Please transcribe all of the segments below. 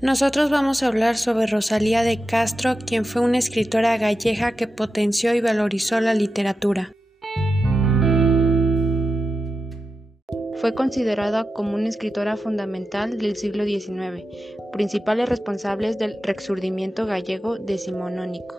Nosotros vamos a hablar sobre Rosalía de Castro, quien fue una escritora gallega que potenció y valorizó la literatura. Fue considerada como una escritora fundamental del siglo XIX, principales responsables del rexurdimiento gallego decimonónico.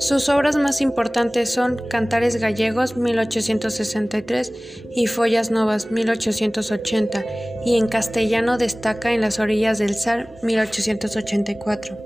Sus obras más importantes son Cantares Gallegos 1863 y Follas Novas 1880 y en castellano destaca En las orillas del Sar 1884.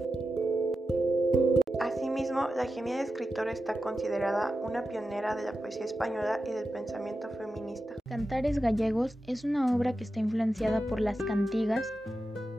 Asimismo, la genial escritora está considerada una pionera de la poesía española y del pensamiento feminista. Cantares Gallegos es una obra que está influenciada por las cantigas.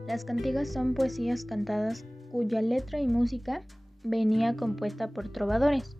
Las cantigas son poesías cantadas cuya letra y música venía compuesta por trovadores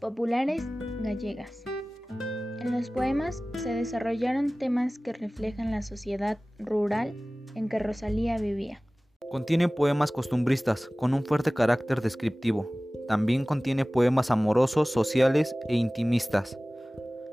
populares gallegas. En los poemas se desarrollaron temas que reflejan la sociedad rural en que Rosalía vivía. Contiene poemas costumbristas con un fuerte carácter descriptivo. También contiene poemas amorosos, sociales e intimistas.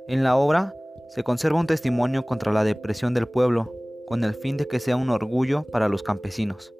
En la obra se conserva un testimonio contra la depresión del pueblo, con el fin de que sea un orgullo para los campesinos.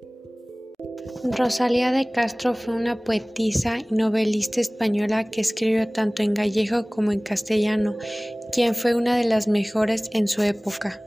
Rosalía de Castro fue una poetisa y novelista española que escribió tanto en gallego como en castellano, quien fue una de las mejores en su época.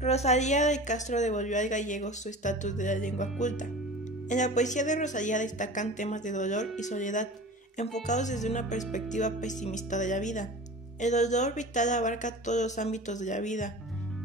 Rosalía de Castro devolvió al gallego su estatus de la lengua culta. En la poesía de Rosalía destacan temas de dolor y soledad, enfocados desde una perspectiva pesimista de la vida. El dolor vital abarca todos los ámbitos de la vida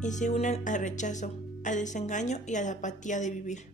y se unen al rechazo, al desengaño y a la apatía de vivir.